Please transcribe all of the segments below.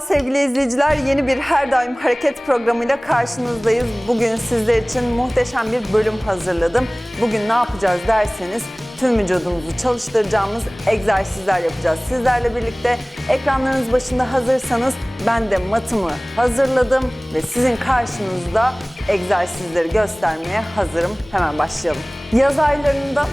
Sevgili izleyiciler. Yeni bir Her Daim Hareket programıyla karşınızdayız. Bugün sizler için muhteşem bir bölüm hazırladım. Bugün ne yapacağız derseniz tüm vücudumuzu çalıştıracağımız egzersizler yapacağız. Sizlerle birlikte ekranlarınız başında hazırsanız ben de matımı hazırladım ve sizin karşınızda egzersizleri göstermeye hazırım. Hemen başlayalım. Yaz aylarında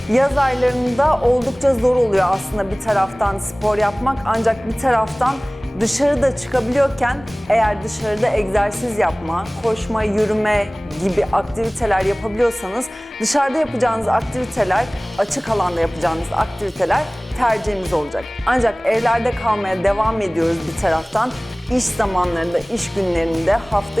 Yaz aylarında oldukça zor oluyor aslında bir taraftan spor yapmak ancak bir taraftan dışarıda çıkabiliyorken eğer dışarıda egzersiz yapma, koşma, yürüme gibi aktiviteler yapabiliyorsanız dışarıda yapacağınız aktiviteler, açık alanda yapacağınız aktiviteler tercihimiz olacak. Ancak evlerde kalmaya devam ediyoruz bir taraftan. İş zamanlarında, iş günlerinde, hafta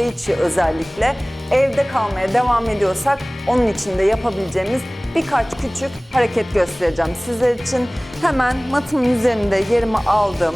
içi özellikle evde kalmaya devam ediyorsak onun için de yapabileceğimiz birkaç küçük hareket göstereceğim sizler için. Hemen matımın üzerinde yerimi aldım.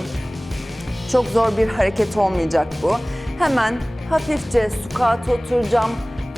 Çok zor bir hareket olmayacak bu. Hemen hafifçe squat oturacağım.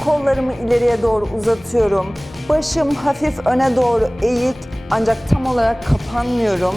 Kollarımı ileriye doğru uzatıyorum. Başım hafif öne doğru eğik ancak tam olarak kapanmıyorum.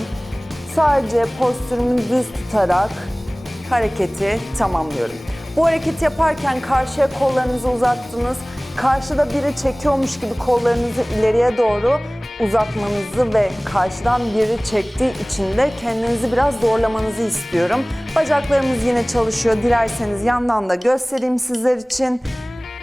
Sadece postürümü düz tutarak hareketi tamamlıyorum. Bu hareketi yaparken karşıya kollarınızı uzattınız. Karşıda biri çekiyormuş gibi kollarınızı ileriye doğru uzatmanızı ve karşıdan biri çektiği için de kendinizi biraz zorlamanızı istiyorum. Bacaklarımız yine çalışıyor. Dilerseniz yandan da göstereyim sizler için.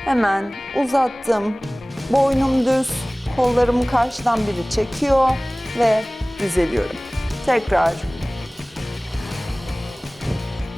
Hemen uzattım. Boynum düz. Kollarımı karşıdan biri çekiyor ve düzeliyorum. Tekrar.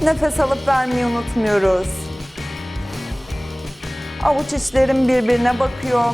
Nefes alıp vermeyi unutmuyoruz. Avuç içlerim birbirine bakıyor.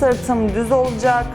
Sırtım düz olacak.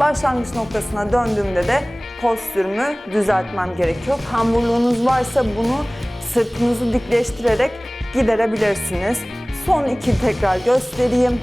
Başlangıç noktasına döndüğümde de postürümü düzeltmem gerekiyor. Kamburluğunuz varsa bunu sırtınızı dikleştirerek giderebilirsiniz. Son iki tekrar göstereyim.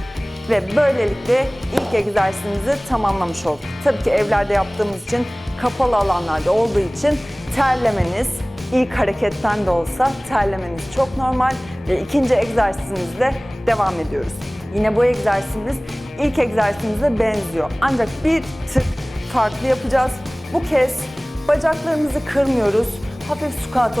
Ve böylelikle ilk egzersizimizi tamamlamış olduk. Tabii ki evlerde yaptığımız için kapalı alanlarda olduğu için terlemeniz ilk hareketten de olsa terlemeniz çok normal ve ikinci egzersizimizle devam ediyoruz. Yine bu egzersizimiz ilk egzersizimize benziyor. Ancak bir tık farklı yapacağız. Bu kez bacaklarımızı kırmıyoruz. Hafif squat'a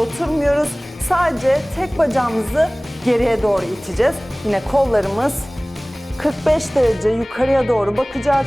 oturmuyoruz. Sadece tek bacağımızı geriye doğru iteceğiz. Yine kollarımız 45 derece yukarıya doğru bakacak.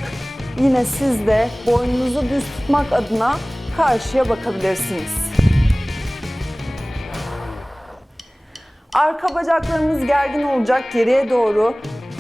Yine siz de boynunuzu düz tutmak adına karşıya bakabilirsiniz. Arka bacaklarımız gergin olacak. Geriye doğru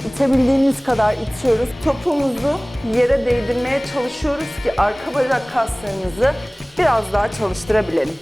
itebildiğimiz kadar itiyoruz. Topuğumuzu yere değdirmeye çalışıyoruz ki arka bacak kaslarımızı biraz daha çalıştırabilelim.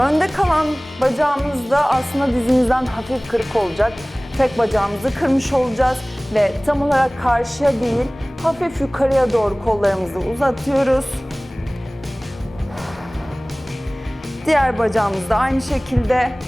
Önde kalan bacağımız da aslında dizimizden hafif kırık olacak. Tek bacağımızı kırmış olacağız ve tam olarak karşıya değil, hafif yukarıya doğru kollarımızı uzatıyoruz. Diğer bacağımız da aynı şekilde.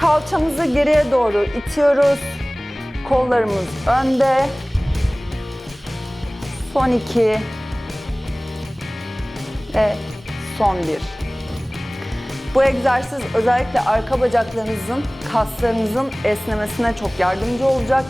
Kalçamızı geriye doğru itiyoruz. Kollarımız önde. Son iki ve son bir. Bu egzersiz özellikle arka bacaklarınızın, kaslarınızın esnemesine çok yardımcı olacak.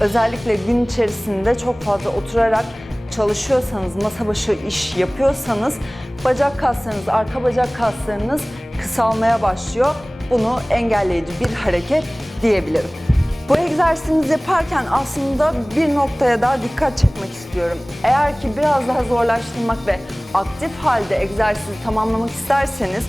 Özellikle gün içerisinde çok fazla oturarak çalışıyorsanız, masa başı iş yapıyorsanız bacak kaslarınız, arka bacak kaslarınız kısalmaya başlıyor. Bunu engelleyici bir hareket diyebilirim. Bu egzersizimizi yaparken aslında bir noktaya daha dikkat çekmek istiyorum. Eğer ki biraz daha zorlaştırmak ve aktif halde egzersizi tamamlamak isterseniz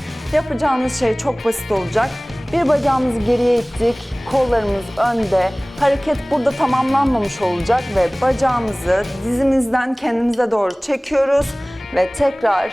yapacağınız şey çok basit olacak. Bir bacağımızı geriye ittik, kollarımız önde. Hareket burada tamamlanmamış olacak ve bacağımızı dizimizden kendimize doğru çekiyoruz ve tekrar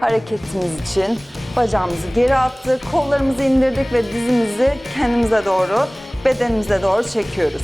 hareketimiz için bacağımızı geri attık, kollarımızı indirdik ve dizimizi kendimize doğru bedenimize doğru çekiyoruz.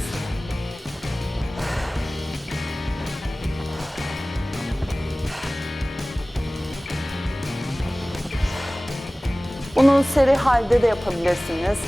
Bunu seri halde de yapabilirsiniz.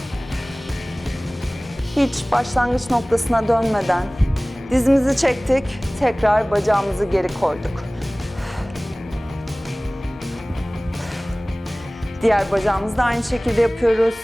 Hiç başlangıç noktasına dönmeden dizimizi çektik, tekrar bacağımızı geri koyduk. Diğer bacağımızı da aynı şekilde yapıyoruz.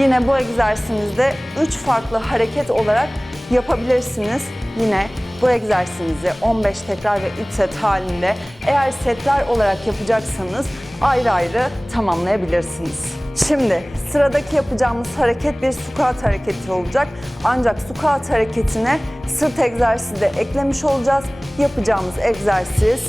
Yine bu egzersizimizde 3 farklı hareket olarak yapabilirsiniz. Yine bu egzersizimizi 15 tekrar ve 3 set halinde eğer setler olarak yapacaksanız ayrı ayrı tamamlayabilirsiniz. Şimdi sıradaki yapacağımız hareket bir squat hareketi olacak. Ancak squat hareketine sırt egzersizi de eklemiş olacağız. Yapacağımız egzersiz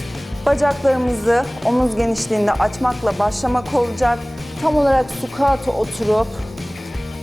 bacaklarımızı omuz genişliğinde açmakla başlamak olacak. Tam olarak squat'a oturup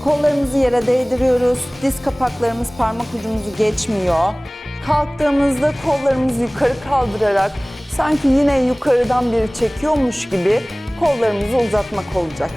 Kollarımızı yere değdiriyoruz. Diz kapaklarımız parmak ucumuzu geçmiyor. Kalktığımızda kollarımızı yukarı kaldırarak sanki yine yukarıdan biri çekiyormuş gibi kollarımızı uzatmak olacak.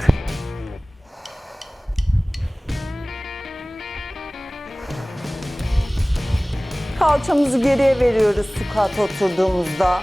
Kalçamızı geriye veriyoruz squat'a oturduğumuzda.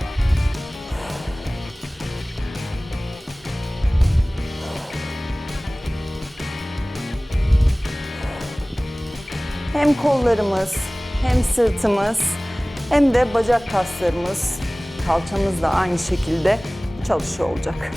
Hem kollarımız, hem sırtımız, hem de bacak kaslarımız, kalçamız da aynı şekilde çalışıyor olacak.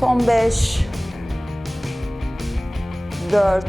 Son 5 4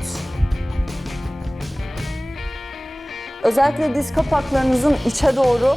Özellikle diz kapaklarınızın içe doğru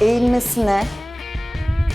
eğilmesine,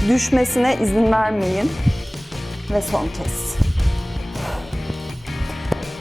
düşmesine izin vermeyin. Ve son kez.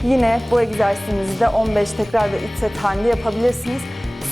Yine bu egzersizimizi de 15 tekrar ve 3 set halinde yapabilirsiniz.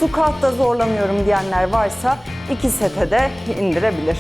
Squat'ta zorlanıyorum diyenler varsa 2 sete de indirebilir.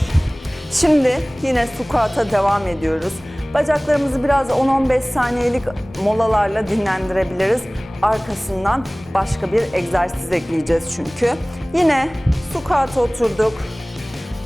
Şimdi yine squat'a devam ediyoruz. Bacaklarımızı biraz 10-15 saniyelik molalarla dinlendirebiliriz. Arkasından başka bir egzersiz ekleyeceğiz çünkü. Yine squat'a oturduk.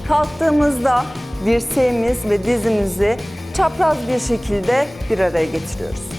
Kalktığımızda dirseğimiz ve dizimizi çapraz bir şekilde bir araya getiriyoruz.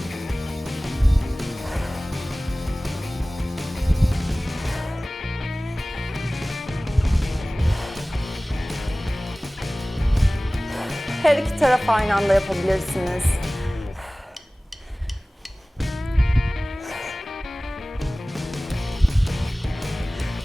Her iki taraf aynı anda yapabilirsiniz.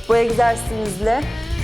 Bu egzersizimizle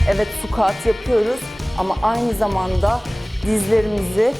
evet squat yapıyoruz ama aynı zamanda dizlerimizi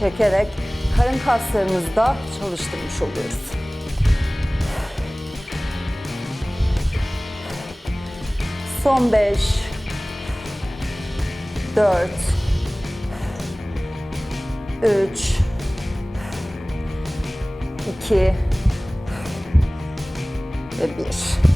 çekerek karın kaslarımızı da çalıştırmış oluyoruz. Son 5 4 3 2 ve 1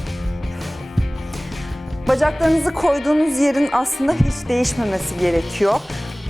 Bacaklarınızı koyduğunuz yerin aslında hiç değişmemesi gerekiyor.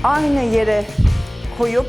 Aynı yere koyup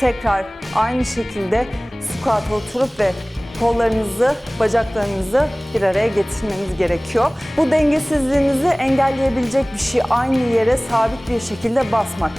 tekrar aynı şekilde squat'a oturup ve kollarınızı, bacaklarınızı bir araya getirmeniz gerekiyor. Bu dengesizliğinizi engelleyebilecek bir şey aynı yere sabit bir şekilde basmak.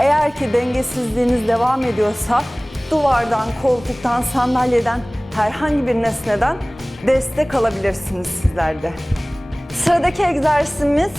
Eğer ki dengesizliğiniz devam ediyorsa duvardan, koltuktan, sandalyeden, herhangi bir nesneden destek alabilirsiniz sizler de. Sıradaki egzersizimiz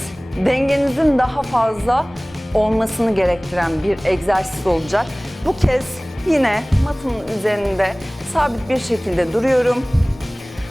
dengenizin daha fazla olmasını gerektiren bir egzersiz olacak. Bu kez yine matımın üzerinde sabit bir şekilde duruyorum.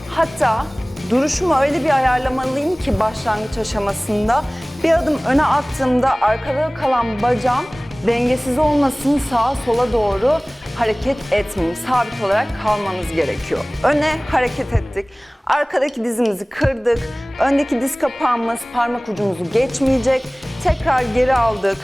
Hatta duruşumu öyle bir ayarlamalıyım ki başlangıç aşamasında bir adım öne attığımda arkada kalan bacağım dengesiz olmasın sağa sola doğru hareket etmeyeyim. Sabit olarak kalmanız gerekiyor. Öne hareket ettik. Arkadaki dizimizi kırdık. Öndeki diz kapağımız parmak ucumuzu geçmeyecek. Tekrar geri aldık.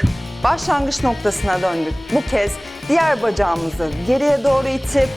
Başlangıç noktasına döndük. Bu kez diğer bacağımızı geriye doğru itip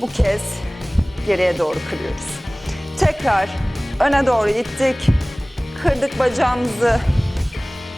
bu kez geriye doğru kırıyoruz. Tekrar öne doğru ittik. Kırdık bacağımızı.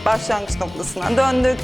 Başlangıç noktasına döndük.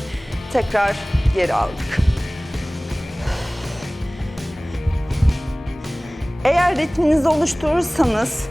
Tekrar geri aldık. Eğer ritminizi oluşturursanız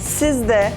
siz de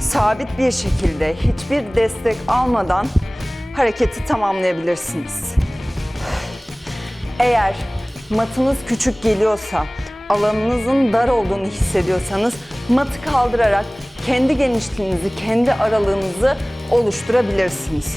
sabit bir şekilde hiçbir destek almadan hareketi tamamlayabilirsiniz. Eğer matınız küçük geliyorsa, alanınızın dar olduğunu hissediyorsanız matı kaldırarak kendi genişliğinizi, kendi aralığınızı oluşturabilirsiniz.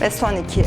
Ve son iki.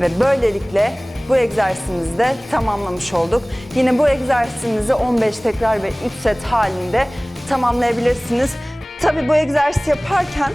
Ve böylelikle bu egzersizimizi de tamamlamış olduk. Yine bu egzersizimizi 15 tekrar ve 3 set halinde tamamlayabilirsiniz. Tabi bu egzersiz yaparken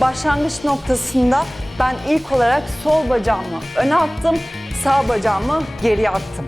başlangıç noktasında ben ilk olarak sol bacağımı öne attım, sağ bacağımı geriye attım.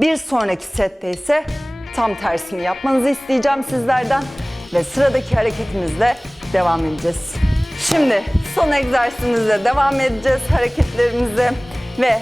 Bir sonraki sette ise tam tersini yapmanızı isteyeceğim sizlerden ve sıradaki hareketimizle devam edeceğiz. Şimdi son egzersizimizle devam edeceğiz hareketlerimize ve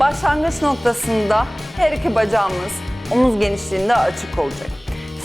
başlangıç noktasında her iki bacağımız omuz genişliğinde açık olacak.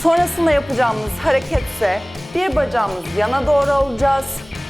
Sonrasında yapacağımız hareket ise bir bacağımızı yana doğru alacağız.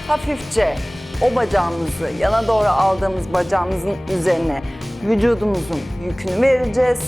Hafifçe o bacağımızı yana doğru aldığımız bacağımızın üzerine vücudumuzun yükünü vereceğiz.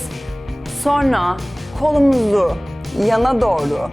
Sonra kolumuzu yana doğru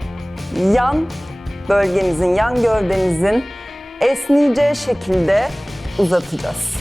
yan bölgemizin, yan gövdemizin esneyeceği şekilde uzatacağız.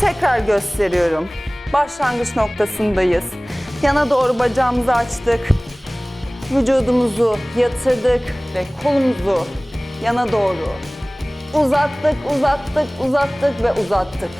Tekrar gösteriyorum. Başlangıç noktasındayız. Yana doğru bacağımızı açtık. Vücudumuzu yatırdık ve kolumuzu yana doğru uzattık, uzattık, uzattık ve uzattık.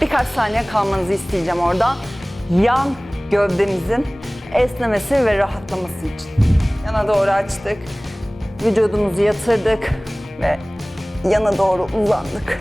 Birkaç saniye kalmanızı isteyeceğim orada. Yan gövdemizin esnemesi ve rahatlaması için. Yana doğru açtık. Vücudumuzu yatırdık ve yana doğru uzandık.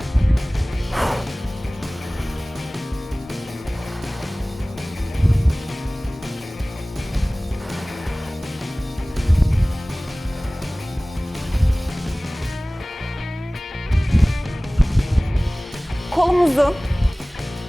Kolumuzu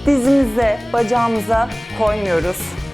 dizimize, bacağımıza koymuyoruz.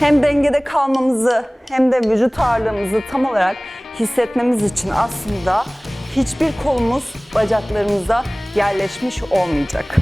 Hem dengede kalmamızı hem de vücut ağırlığımızı tam olarak hissetmemiz için aslında hiçbir kolumuz bacaklarımıza yerleşmiş olmayacak.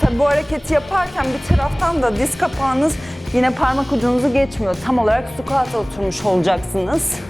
Tabii bu hareketi yaparken bir taraftan da diz kapağınız yine parmak ucunuzu geçmiyor. Tam olarak squat'a oturmuş olacaksınız.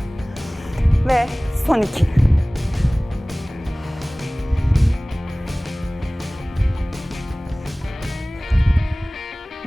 Ve son iki.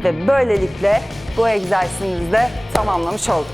Ve böylelikle bu egzersizimizi de tamamlamış olduk.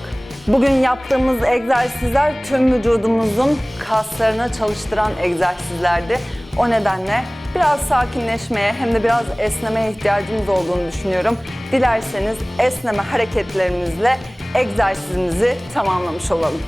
Bugün yaptığımız egzersizler tüm vücudumuzun kaslarını çalıştıran egzersizlerdi. O nedenle biraz sakinleşmeye hem de biraz esnemeye ihtiyacımız olduğunu düşünüyorum. Dilerseniz esneme hareketlerimizle egzersizimizi tamamlamış olalım.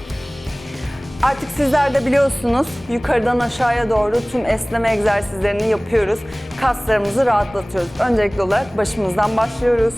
Artık sizler de biliyorsunuz yukarıdan aşağıya doğru tüm esneme egzersizlerini yapıyoruz. Kaslarımızı rahatlatıyoruz. Öncelikli olarak başımızdan başlıyoruz.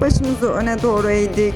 Başımızı öne doğru eğdik.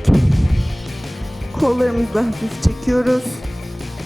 Kollarımızı hafif çekiyoruz.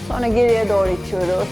Sonra geriye doğru itiyoruz.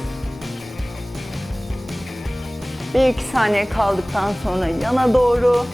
Bir iki saniye kaldıktan sonra yana doğru.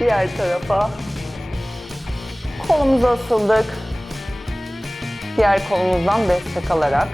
Diğer tarafa. Kolumuzu asıldık. Diğer kolumuzdan destek alarak.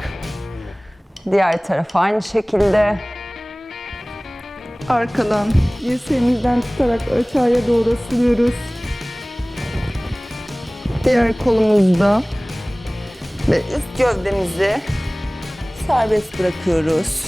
Diğer tarafa aynı şekilde. Arkadan dirseğimizden tutarak aşağıya doğru asılıyoruz. Diğer kolumuzda ve üst gövdemizi serbest bırakıyoruz.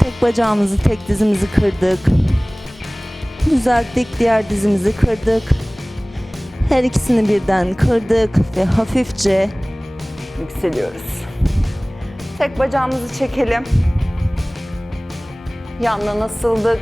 Tek bacağımızı, tek dizimizi kırdık. Düzelttik, diğer dizimizi kırdık. Her ikisini birden kırdık ve hafifçe yükseliyoruz. Tek bacağımızı çekelim. Yandan asıldık.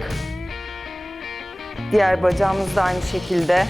Diğer bacağımız da aynı şekilde.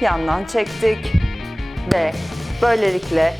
Yandan çektik ve böylelikle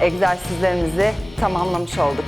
egzersizlerimizi tamamlamış olduk.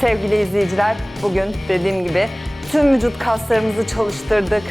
Sevgili izleyiciler, bugün dediğim gibi tüm vücut kaslarımızı çalıştırdık.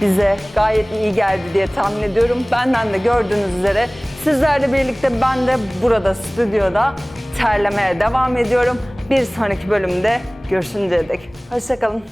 Bize gayet iyi geldi diye tahmin ediyorum. Benden de gördüğünüz üzere sizlerle birlikte ben de burada stüdyoda terlemeye devam ediyorum. Bir sonraki bölümde görüşünceye dek. Hoşçakalın.